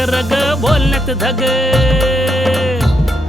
रग बोलण्यात धग.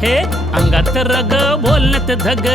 हे अंगात रग बोलण्यात धग.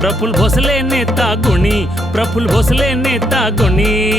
प्रफुल भोसले नेता गुणी प्रफुल भोसले नेता गुणी.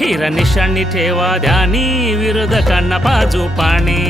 हिरा निशाणी ठेवा ध्यानी विरोधकांना बाजू पाणी.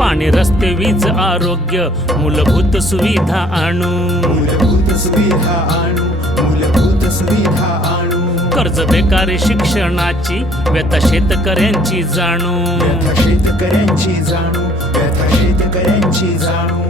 पाणी रस्ते वीज आरोग्य मूलभूत सुविधा आणू. मूलभूत सुविधा आणू मूलभूत सुविधा आणू. कर्ज बेकारी शिक्षणाची व्यथा शेतकऱ्यांची जाणू. व्यथा शेतकऱ्यांची जाणू व्यथा शेतकऱ्यांची जाणू.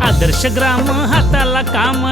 आदर्श ग्राम हाताला काम.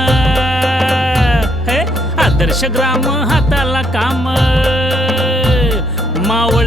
हे आदर्श ग्राम हाताला काम.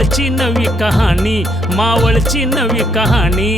मावळची नवी कहाणी मावळची नवी कहाणी.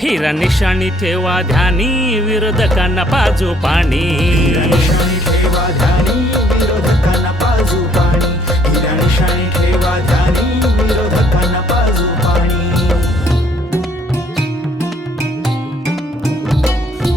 हिरा निशाणी ठेवा ध्यानी विरोधकांना बाजू पाणी.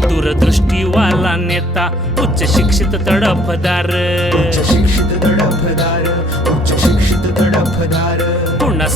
दूरदृष्टीवाला नेता उच्च शिक्षित तडफदार.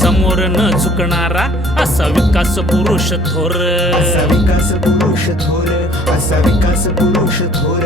समोर न झुकणारा असा विकास पुरुष थोर. विकास पुरुष थोर असा विकास पुरुष थोर.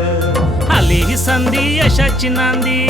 आली ही संधी यशाची नांदी.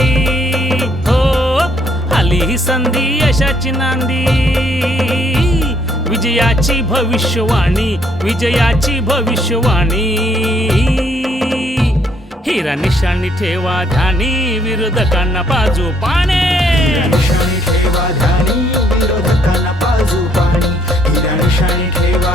हो आली ही संधी यशाची नांदी. विजयाची भविष्यवाणी विजयाची भविष्यवाणी. हिरा निशाणी ठेवा ध्यानी विरोधकांना बाजू पाने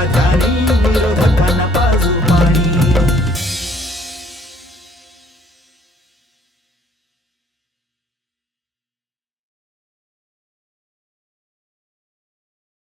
जाणी